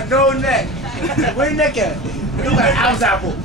got no neck. Where your neck at? You got an Adam's apple.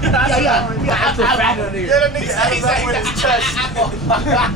Yeah, yeah, you got apple fat on there. Yeah, that nigga Adam's apple with his chest.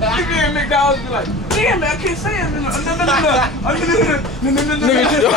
Nigga in McDonald's be like, damn man, I can't say it. No, no, no, no, no, oh, no, no, no, no, no, no.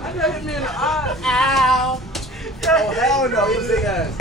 I got hit me in the eye. Ow. Oh, hell no, you big ass.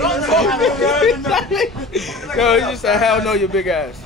Oh, Yo, he just said, hell no, you big ass.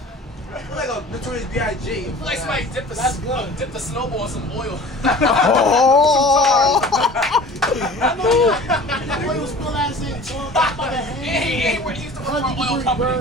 You're like a notorious B.I.G. Like somebody dipped the, uh, dipped the snowball in some oil. oh! I know oil spill ass in. So I'm about to He hang. ain't he used to work for an oil company.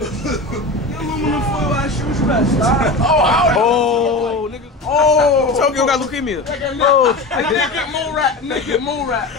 You aluminum foil ass shoes, you better stop. Oh, how Oh, nigga. Oh, Tokyo got leukemia. Oh, naked mole rat, naked mole rat.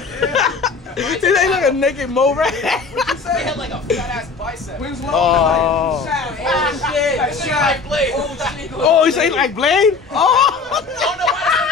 He look like a naked mole rat. They had like a fat ass bicep. Wings long. Oh Oh. shit! Shit like Blade. Oh, he oh, say like Blade? Oh. I don't know why.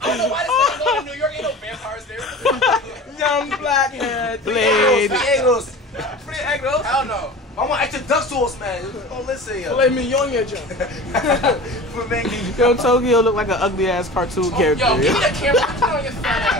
I don't know why this nigga going to New York. Ain't no vampires there. Young blackhead. Blade. Blade. Egos. Free egos. Hell no. I want extra duck sauce, man. Oh, listen here. Filet mignon, yeah, Joe. For making. Yo, Tokyo look like an ugly ass cartoon oh, character. Yo, give me that camera. Put on your fat ass. That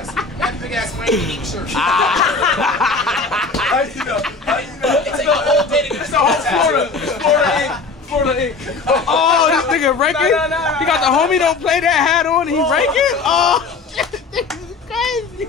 big ass Wayne eating shirt. Ah. How you know? How you know? It take a whole day to get this ass. Florida, Florida ink, Florida ink. Oh, this nigga ranking? No, no, no. He got the homie don't play that hat on and he ranking? Oh, this is crazy.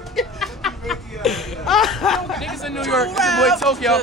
Niggas in New York. It's your boy Tokyo.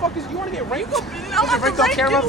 fuck is you want to get ranked up? Break the camera.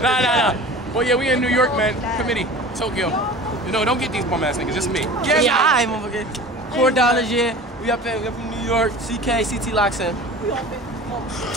Nah, nah, nah. Well, yeah, we in New York, man. Committee, Tokyo. You know, don't get these bum ass niggas. Just me. Yeah, yeah I motherfucker. Four dollars, yeah. We up in we from New York. CK, CT Loxon. We up here.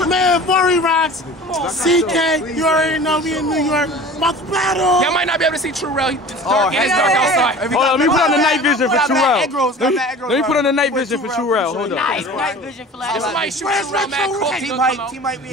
Man, Furry Rocks, CK, you already know me in New York. My battle. Y'all might not be able to see Trurel. It's dark, oh, it's dark outside. Hold on, let me put on the night vision for Trurel. Let me put on the night vision for Trurel. Hold on. Night vision for last.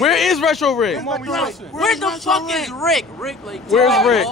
Where is Retro Rick? Where the fuck is Rick? Rick, like. Where's Rick?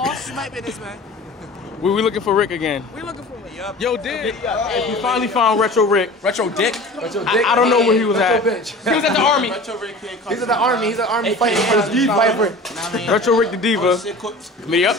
We looking for Rick again. We looking for Rick. Yo, Dick. We finally found Retro Rick. Retro Dick. I, I don't know where he was at. He was at the army. He's in the army. He's in the army fighting for his fight Retro Rick the Diva. Oh, Committee up.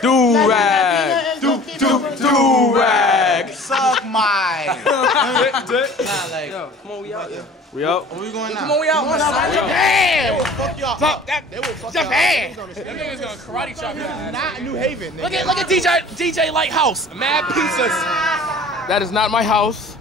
Do rag. Do do do rag. Suck my. Nah, like, come on, we out here. We up. Where we going now? Come now? on, we out. One side. Fuck y'all. Fuck that. Japan. That nigga's gonna karate chop you. Not New Haven. Look at look at DJ DJ Lighthouse. Mad pizzas. That is not my house.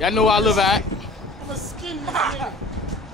Y'all know where I live at. I'm a skin this nigga.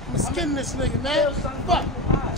I'm a skin this nigga, man. Fuck.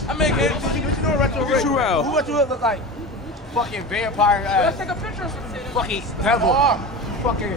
I make it. What you know Retro Rick? Who what you look like? Fucking vampire ass. Let's take a picture of something. Fucking devil. Oh. Fucking.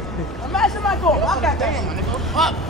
Imagine my goal. I got that.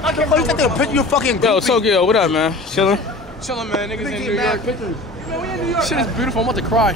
I can't believe you take a picture of your fucking Yo, Tokyo, what up, man? Chilling. Chilling, man. Niggas in Get New York. pictures. Shit is beautiful. I'm about to cry.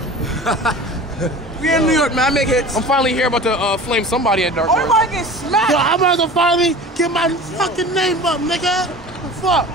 We in New York, man. I make hits. I'm finally here about to uh, flame somebody at Dark Oh, you Horse. might get smacked. Yo, I'm about to finally get my fucking name up, nigga. Fuck.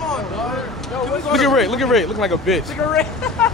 Look at Rick. Look at Rick. Looking like a bitch.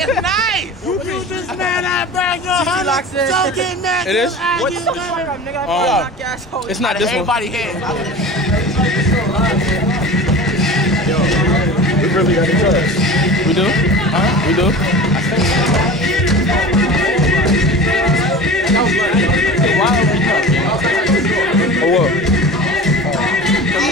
It's nice. You do this man out back your honey. locks in. Don't get mad. It is? What What the fuck up, nigga? I knock your asshole. It's not this one. Everybody here. We really got each other. We do? Huh? We do? Or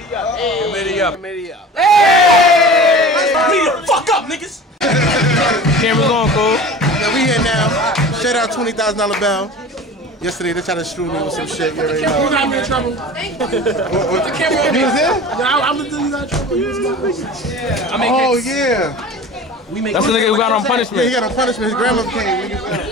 up. Committee up. Committee up. Committee up. Fuck up, niggas. Camera's on, Cole. Yeah, we here now. Shout out twenty thousand dollar bell. Yesterday they tried to screw me with some shit. You already know. got me in trouble. Put the camera on He me. was there? Yeah, I, I'm the dude who got in trouble. He was I make Oh hits. yeah. That's the nigga who got on Yeah, he got a punishment. His grandmother came.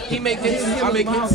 He make hits. I make hits.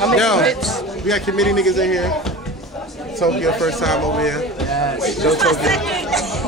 Yo, we got committee niggas in here. Tokyo first time over here. Joe Tokyo.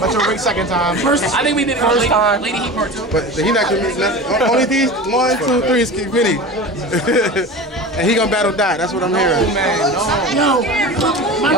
Retro Rick second time. First, I think we did it for Lady, Lady Heat Part 2. But he not committee. not- Only these one, two, three is committee. and he gonna battle die. That's what I'm hearing.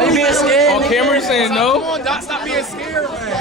You being scared? Oh, on cameras? saying no. Come on, Doc, stop being scared, man.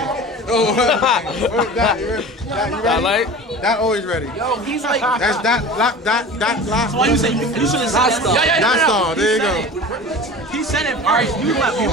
Oh, that, you ready? That, you I ready? like. That always ready. Yo, he's like. That's that lock that that lock. Why you say you, you should have said that? Yeah, yeah, That yeah. star. There you go. He said it first. You let me.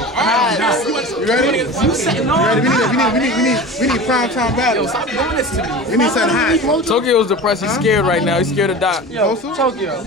You ready? You said no. You ready? We need we need we need we need we need prime time battle. Yo, Stop doing this to me. We need something hot. Tokyo's depressed. He's scared right now. He's scared to die. Tosu? Tokyo.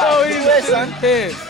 Oh, he's pissed.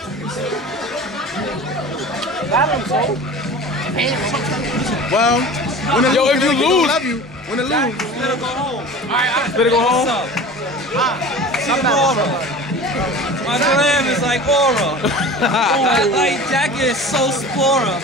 Well, when it Yo, lose, if you they lose- love you. When it lose, Better go home. My glam is like aura. that light jacket is so spora.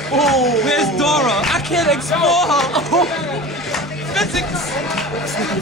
Where's Dora? I can't explore her. Physics.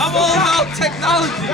I'm all about technology.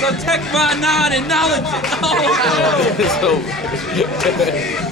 So tech my nine and knowledge it. Oh,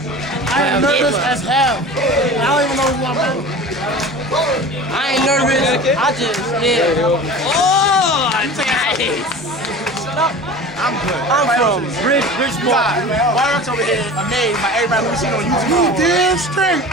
I am nervous as hell. I don't even know what I'm doing. I ain't nervous. I just yeah. oh nice. I'm good. I'm from Bridge Bridgeport. Warren's over here amazed by everybody who's seen on YouTube. damn straight.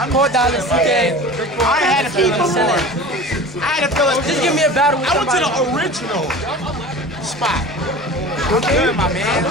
I'm four dollars. Okay. I had a feeling. I had a feeling. Just give me a battle with I went to the original spot. Okay, my man.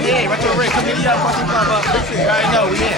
Yeah, right to ring. Come up, fucking club up. Already know, we in.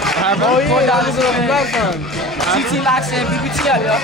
Four dollars on the black. CT locks in BBT up, yo.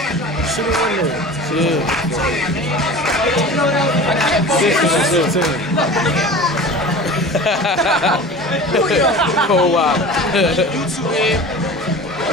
Oh wow. YouTube in.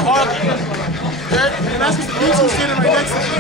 Harley. And that's what the YouTube standing right next to me.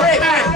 Hey, hey.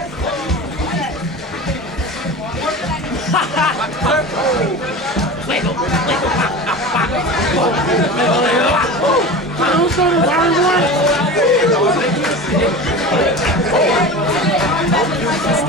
Thank